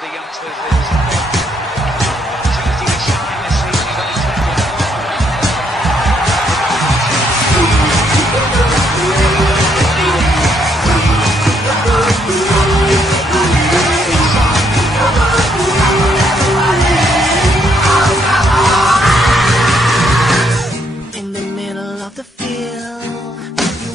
of the youngsters is.